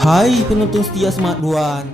Hai penonton setia Smart One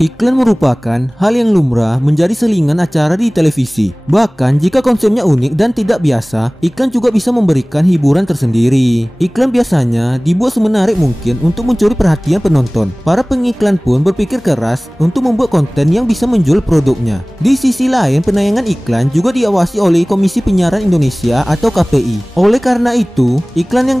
Iklan merupakan hal yang lumrah menjadi selingan acara di televisi. Bahkan jika konsepnya unik dan tidak biasa, iklan juga bisa memberikan hiburan tersendiri. Iklan biasanya dibuat semenarik mungkin untuk mencuri perhatian penonton. Para pengiklan pun berpikir keras untuk membuat konten yang bisa menjual produknya. Di sisi lain, penayangan iklan juga diawasi oleh Komisi Penyiaran Indonesia atau KPI. Oleh karena itu, iklan yang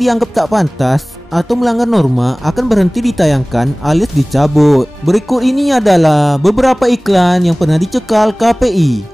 dianggap tak pantas atau melanggar norma akan berhenti ditayangkan alias dicabut. Berikut ini adalah beberapa iklan yang pernah dicekal KPI.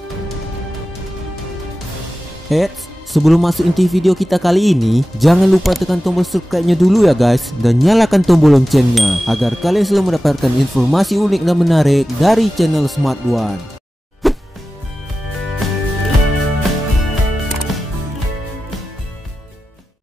Eits, sebelum masuk inti video kita kali ini, jangan lupa tekan tombol subscribe-nya dulu ya guys dan nyalakan tombol loncengnya agar kalian selalu mendapatkan informasi unik dan menarik dari channel Smart One.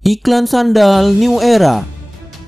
Iklan sandal New Era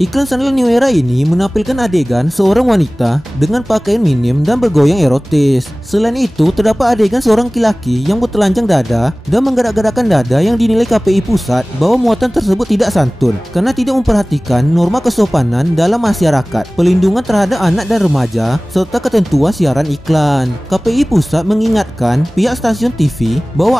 Iklan sandal New Era ini menampilkan adegan seorang wanita dengan pakaian minim dan bergoyang erotis. Selain itu, terdapat adegan seorang laki-laki yang bertelanjang dada dan menggerak-gerakkan dada yang dinilai KPI pusat bahwa muatan tersebut tidak santun karena tidak memperhatikan norma kesopanan dalam masyarakat, pelindungan terhadap anak dan remaja, serta ketentuan siaran iklan. KPI pusat mengingatkan pihak stasiun TV bahwa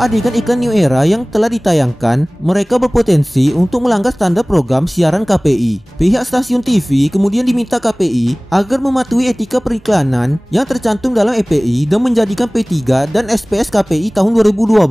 adegan iklan New Era yang telah ditayangkan mereka berpotensi untuk melanggar standar program siaran KPI. Stasiun TV kemudian diminta KPI agar mematuhi etika periklanan yang tercantum dalam EPI dan menjadikan P3 dan SPS KPI tahun 2012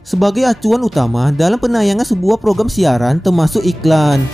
sebagai acuan utama dalam penayangan sebuah program siaran termasuk iklan.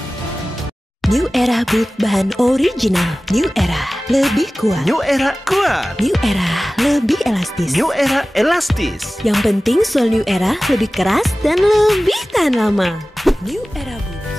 New Era Boot bahan original. New Era lebih kuat. New Era kuat. New Era lebih elastis. New Era elastis. Yang penting sol New Era lebih keras dan lebih tahan lama. New Era Boot.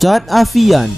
Chad Avian.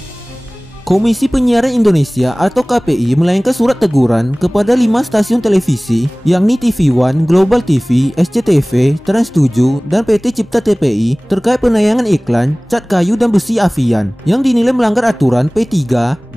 Komisi Penyiaran Indonesia atau KPI melayangkan surat teguran kepada lima stasiun televisi yakni TV One, Global TV, SCTV, Trans 7, dan PT Cipta TPI terkait penayangan iklan cat kayu dan besi Avian yang dinilai melanggar aturan P3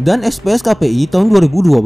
dan SPS KPI tahun 2012.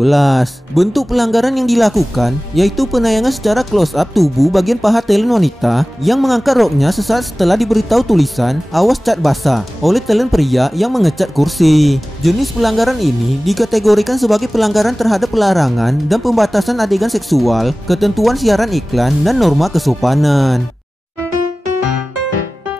Bentuk pelanggaran yang dilakukan yaitu penayangan secara close up tubuh bagian paha talent wanita yang mengangkat roknya sesaat setelah diberitahu tulisan awas cat basah oleh talent pria yang mengecat kursi. Jenis pelanggaran ini dikategorikan sebagai pelanggaran terhadap pelarangan dan pembatasan adegan seksual, ketentuan siaran iklan, dan norma kesopanan.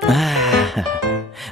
Ah,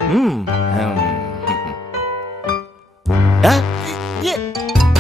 hmm, hmm. Ah, ya,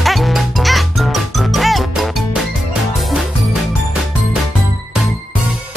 eh, ah, eh.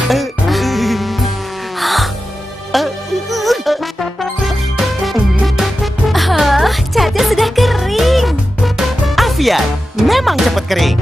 Eh, Ah, catnya sudah kering. Avian memang cepat kering.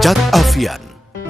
Cat Avian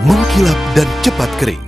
mengkilap dan cepat kering.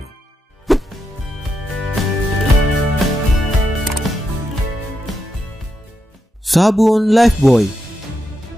Sabun Lifebuoy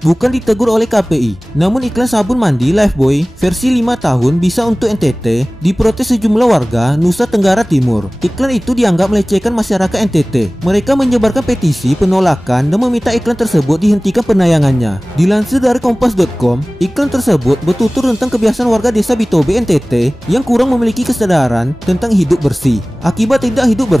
Bukan ditegur oleh KPI, namun iklan sabun mandi Lifebuoy versi 5 tahun bisa untuk NTT diprotes sejumlah warga Nusa Tenggara Timur. Iklan itu dianggap melecehkan masyarakat NTT. Mereka menyebarkan petisi penolakan dan meminta iklan tersebut dihentikan penayangannya. Dilansir dari kompas.com, iklan tersebut bertutur tentang kebiasaan warga desa Bitobe NTT yang kurang memiliki kesadaran tentang hidup bersih. Akibat tidak hidup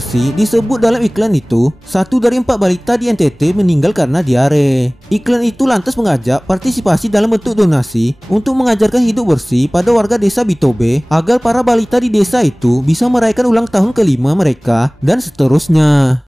bersih, disebut dalam iklan itu, satu dari empat balita di NTT meninggal karena diare. Iklan itu lantas mengajak partisipasi dalam bentuk donasi untuk mengajarkan hidup bersih pada warga desa Bitobe agar para balita di desa itu bisa merayakan ulang tahun kelima mereka dan seterusnya.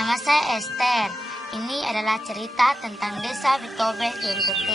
Nama saya Esther. Ini adalah cerita tentang desa Bitobe NTT.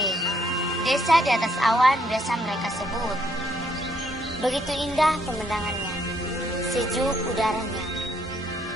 Desa di atas awan biasa mereka sebut. Begitu indah pemandangannya, sejuk udaranya,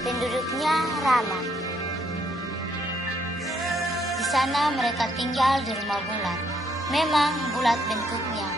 penduduknya ramah. Di sana mereka tinggal di rumah bulat. Memang bulat bentuknya.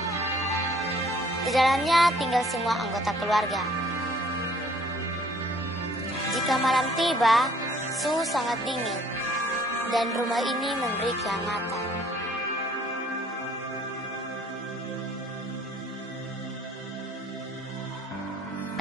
Di dalamnya tinggal semua anggota keluarga. Jika malam tiba, suhu sangat dingin dan rumah ini memberi kehangatan.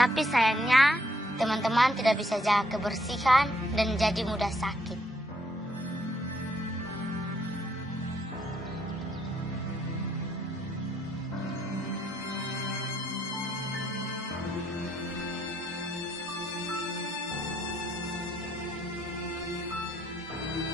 Tapi sayangnya, teman-teman tidak bisa jaga kebersihan dan jadi mudah sakit.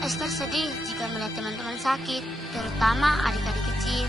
Esther sedih jika melihat teman-teman sakit, terutama adik-adik kecil.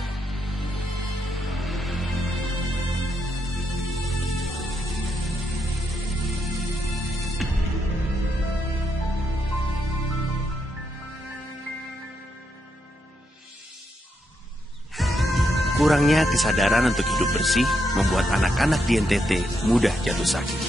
Kurangnya kesadaran untuk hidup bersih membuat anak-anak di NTT mudah jatuh sakit.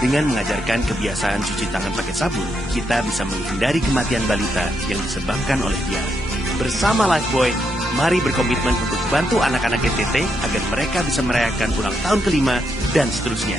Dengan mengajarkan kebiasaan cuci tangan pakai sabun, kita bisa menghindari kematian balita yang disebabkan oleh diare. Bersama Lifebuoy, mari berkomitmen untuk bantu anak-anak NTT agar mereka bisa merayakan ulang tahun kelima dan seterusnya.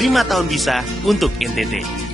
Lima tahun bisa untuk NTT.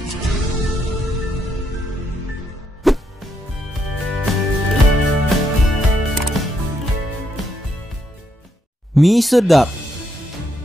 Mie sedap.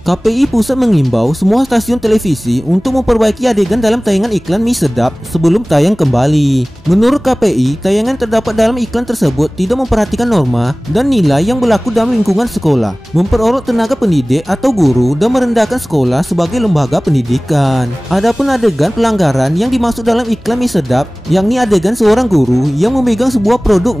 KPI Pusat mengimbau semua stasiun televisi untuk memperbaiki adegan dalam tayangan iklan mie sedap sebelum tayang kembali. Menurut KPI, tayangan terdapat dalam iklan tersebut tidak memperhatikan norma dan nilai yang berlaku dalam lingkungan sekolah, memperolok tenaga pendidik atau guru dan merendahkan sekolah sebagai lembaga pendidikan. Adapun adegan pelanggaran yang dimaksud dalam iklan mie sedap, yakni adegan seorang guru yang memegang sebuah produk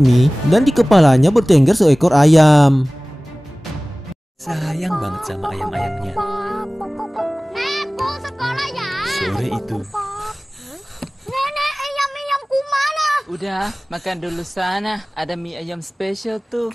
mie dan di kepalanya bertengger seekor ayam. Sayang banget sama ayam-ayamnya. Sekolah ya. Sore itu, Nenek ayam-ayamku mana? Udah, makan dulu sana. Ada mie ayam spesial tuh.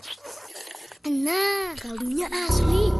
Nah, kaldunya asli.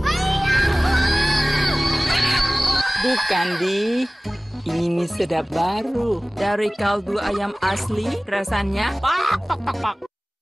Bukan, Di. Ini mie sedap baru. Dari kaldu ayam asli, rasanya pak, pak, pak, pak.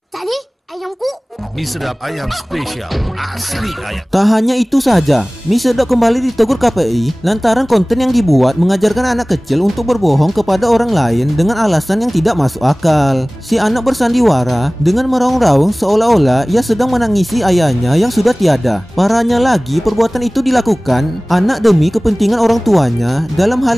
Jadi ayamku Mie sedap ayam spesial asli ayam. Tak hanya itu saja, mie sedap kembali ditegur KPI lantaran konten yang dibuat mengajarkan anak kecil untuk berbohong kepada orang lain dengan alasan yang tidak masuk akal. Si anak bersandiwara dengan meraung-raung seolah-olah ia sedang menangisi ayahnya yang sudah tiada. Parahnya lagi, perbuatan itu dilakukan anak demi kepentingan orang tuanya. Dalam hal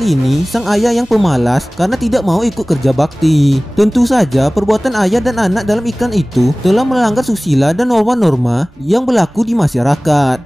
ini, sang ayah yang pemalas karena tidak mau ikut kerja bakti. Tentu saja, perbuatan ayah dan anak dalam iklan itu telah melanggar susila dan norma-norma yang berlaku di masyarakat.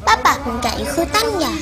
Papa nggak ikutan ya?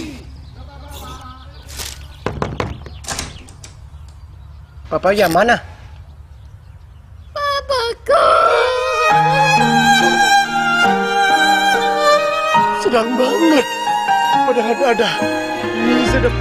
Papaya mana? Sedang banget. Padahal ada. Mie sedap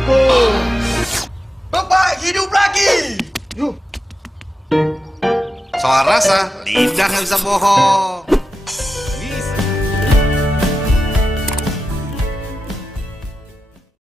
Soal rasa, lidah nggak bisa bohong.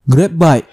Grab Bike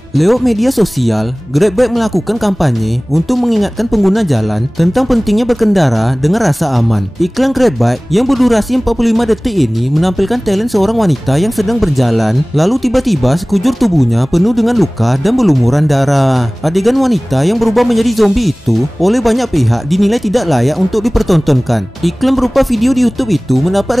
Lewat media sosial, GrabBike melakukan kampanye untuk mengingatkan pengguna jalan tentang pentingnya berkendara dengan rasa aman. Iklan GrabBike yang berdurasi 45 detik ini menampilkan talent seorang wanita yang sedang berjalan, lalu tiba-tiba sekujur tubuhnya penuh dengan luka dan berlumuran darah. Adegan wanita yang berubah menjadi zombie itu oleh banyak pihak dinilai tidak layak untuk dipertontonkan. Iklan berupa video di YouTube itu mendapat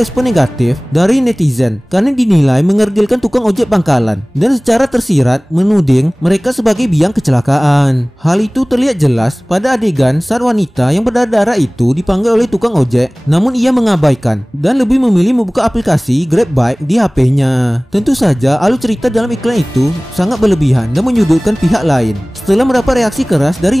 respon negatif dari netizen karena dinilai mengerdilkan tukang ojek pangkalan dan secara tersirat menuding mereka sebagai biang kecelakaan. Hal itu terlihat jelas pada adegan saat wanita yang berdarah itu dipanggil oleh tukang ojek, namun ia mengabaikan dan lebih memilih membuka aplikasi Grab Bike di HP-nya. Tentu saja alur cerita dalam iklan itu sangat berlebihan dan menyudutkan pihak lain. Setelah mendapat reaksi keras dari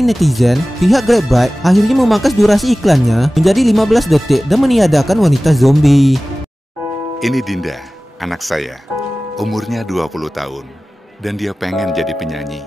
netizen, pihak Grab Bike akhirnya memangkas durasi iklannya menjadi 15 detik dan meniadakan wanita zombie. Ini Dinda, anak saya. Umurnya 20 tahun dan dia pengen jadi penyanyi.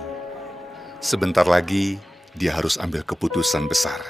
Sebentar lagi dia harus ambil keputusan besar.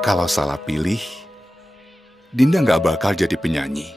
Kalau salah pilih, Dinda nggak bakal jadi penyanyi.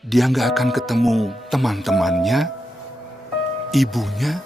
Dia nggak akan ketemu teman-temannya, ibunya,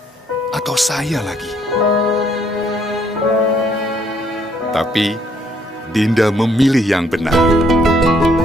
atau saya lagi. Tapi Dinda memilih yang benar.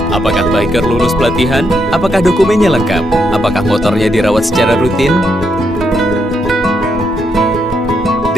apakah biker lulus pelatihan? Apakah dokumennya lengkap? Apakah motornya dirawat secara rutin?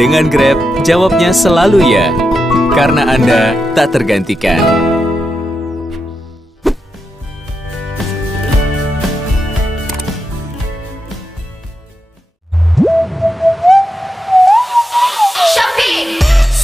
Dengan Grab, jawabnya selalu ya. Karena Anda tak tergantikan.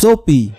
Shopee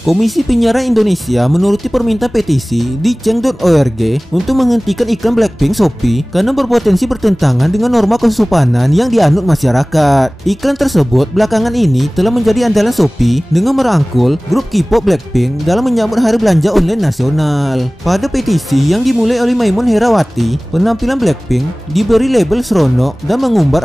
Komisi Penyiaran Indonesia menuruti permintaan petisi di ceng.org untuk menghentikan iklan Blackpink Shopee karena berpotensi bertentangan dengan norma kesopanan yang dianut masyarakat. Iklan tersebut belakangan ini telah menjadi andalan Shopee dengan merangkul grup K-pop Blackpink dalam menyambut Hari Belanja Online Nasional. Pada petisi yang dimulai oleh Maimun Herawati, penampilan Blackpink diberi label seronok dan mengumbar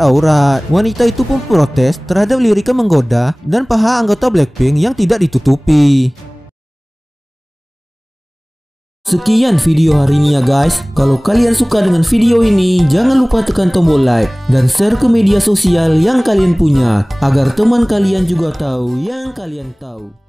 aurat. Wanita itu pun protes terhadap lirikan menggoda dan paha anggota Blackpink yang tidak ditutupi. Sekian video hari ini ya guys. Kalau kalian suka dengan video ini, jangan lupa tekan tombol like dan share ke media sosial yang kalian punya agar teman kalian juga tahu yang kalian tahu.